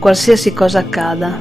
Qualsiasi cosa accada,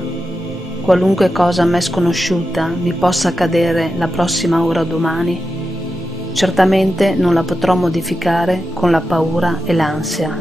qualunque cosa a me sconosciuta mi possa accadere la prossima ora o domani, certamente non la potrò modificare con la paura e l'ansia.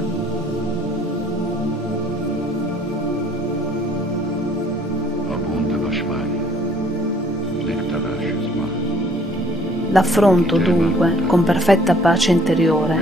L'affronto dunque con perfetta pace interiore,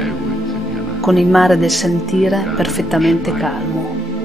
con il mare del sentire perfettamente calmo.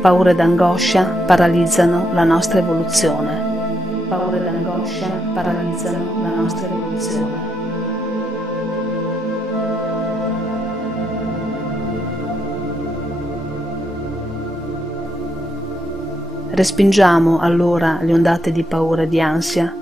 Paure ed angoscia paralizzano la nostra evoluzione. Paure ed paralizzano la nostra evoluzione. Respingiamo allora le ondate di paura e di ansia,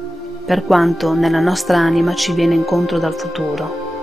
per quanto nella nostra anima ci viene incontro dal futuro.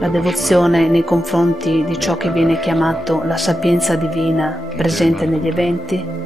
La devozione nei confronti di ciò che viene chiamato la sapienza divina presente negli eventi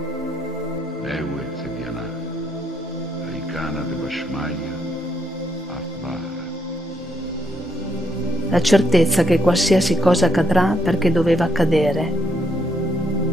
la certezza che qualsiasi cosa accadrà perché doveva accadere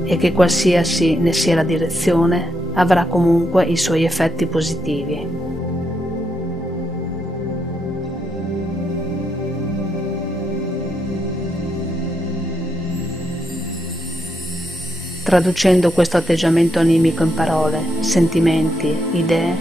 e che qualsiasi ne sia la direzione avrà comunque i suoi effetti positivi. Traducendo questo atteggiamento animico in parole, sentimenti, idee,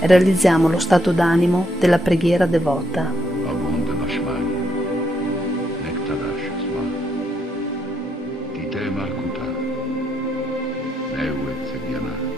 realizziamo lo stato d'animo della preghiera devota.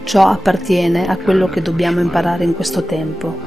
Ciò appartiene a quello che dobbiamo imparare in questo tempo.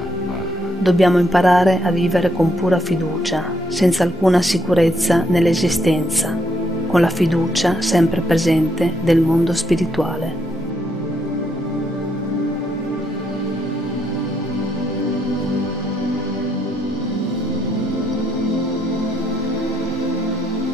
Dobbiamo imparare a vivere con pura fiducia, senza alcuna sicurezza nell'esistenza, con la fiducia sempre presente del mondo spirituale.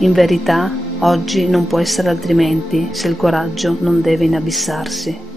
In verità, oggi non può essere altrimenti se il coraggio non deve inabissarsi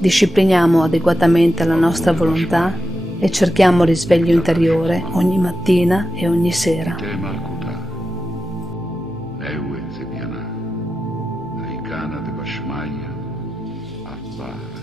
discipliniamo adeguatamente la nostra volontà e cerchiamo risveglio interiore ogni mattina e ogni sera. Vasuma, a paz.